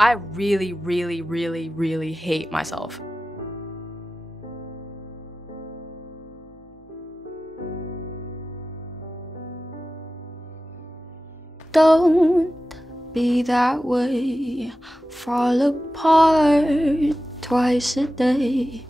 I really, really, really, really hate myself. Don't be that way. Fall apart twice a day.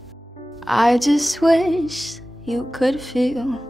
I just wish you could feel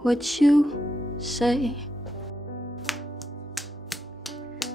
what you say.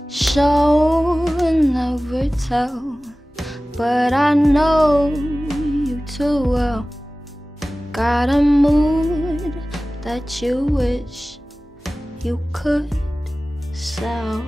Show never tell, but I know you too well. Got a mood that you wish you could sell.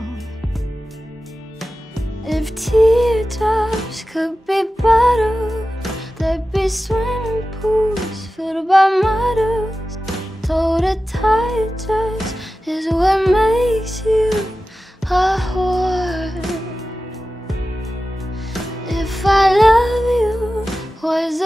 If teardrops could be bottled, there'd be swimming pools filled by models. Told a judge is what makes you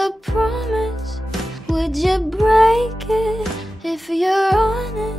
a promise, would you break it if you're honest?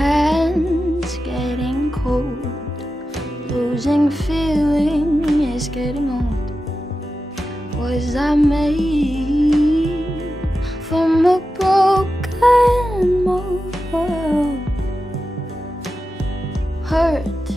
Hands getting cold, losing feeling is getting old. Was I made from a broken mold? Hurt,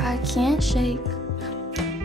I can't shake.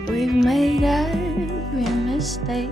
We've made every mistake.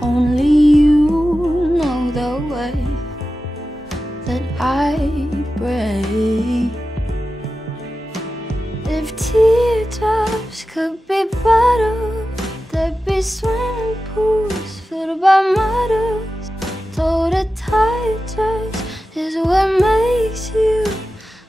Only you know the way that I teardrops could be bottled, there'd be swimming pools filled by models. Told a tired judge is what makes you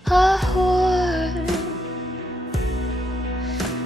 a whore.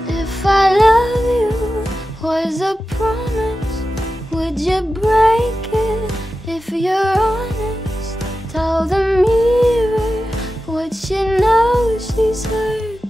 If I love you was a promise, would you break it if you're honest? Tell the mirror what she knows she's heard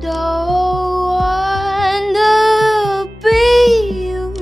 don't want to be you.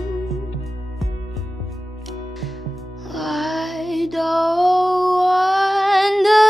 I don't want to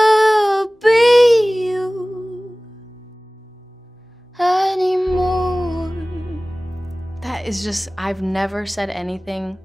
be you anymore. That is just, I've never said anything